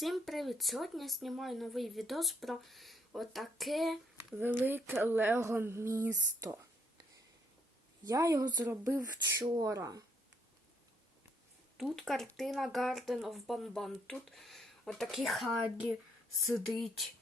Всім привіт! Сьогодні я знімаю новий відос про отаке велике Лего місто. Я його зробив вчора. Тут картина Garden of Banban. Тут отакий Хагі сидить.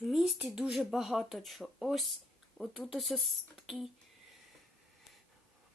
В місті дуже багато чого. Ось отут ось такий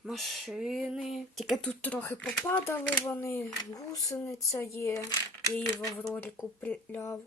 машини. Тільки тут трохи попадали вони, гусениця є, я її в Аврорі купляв.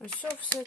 Ось все.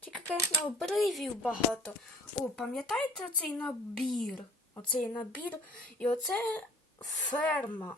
Тільки, звісно, обривів багато. О, пам'ятаєте оцей набір? Оцей набір. І оце ферма.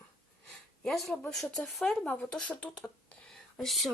Я зробив, що це ферма, бо то, що тут ось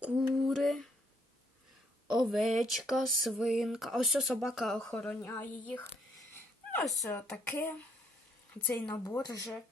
кури, овечка, свинка. Ось собака охороняє їх. Ось таке. Цей набор вже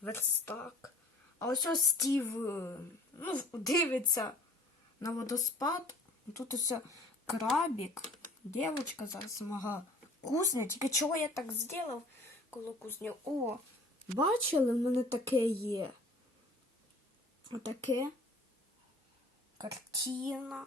верстак. А ось ось Стів е, ну, дивиться на водоспад. Тут ось крабік. Дівчинка зараз мага. Кузня. Тільки чого я так зробив коло кузні? О, бачили, в мене таке є. Отаке. Картина.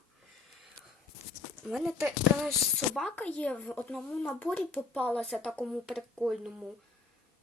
У мене така ж собака є в одному наборі попалася такому прикольному.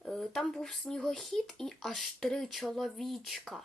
Е, Там був снігохід і аж три чоловічка.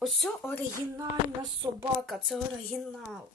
Ось оригінальна собака, це оригінал.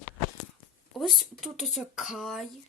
Ось тут ось Кай.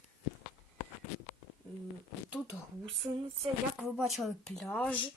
Тут гусениця, як ви бачили, пляж.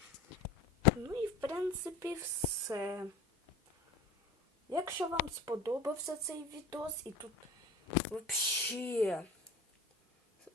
Ну і в принципі все. Якщо вам сподобався цей відос і тут вообще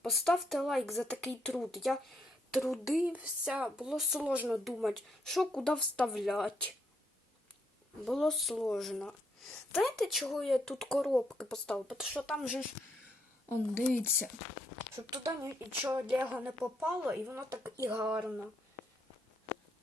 поставте лайк за такий труд. Я трудився, було сложно думати, що куди вставляти. Було сложно. Знаєте, чого я тут коробки поставив? Тому що там же ж. Он дивіться. Щоб туди нічого Лего не попало, і воно так і гарно.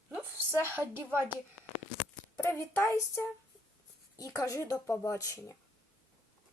Ну, все, хаді-ваді. Привітайся і кажи до побачення.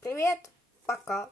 Привіт, пока.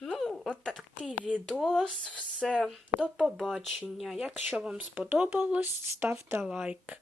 Ну, от такий відос. Все. До побачення. Якщо вам сподобалось, ставте лайк.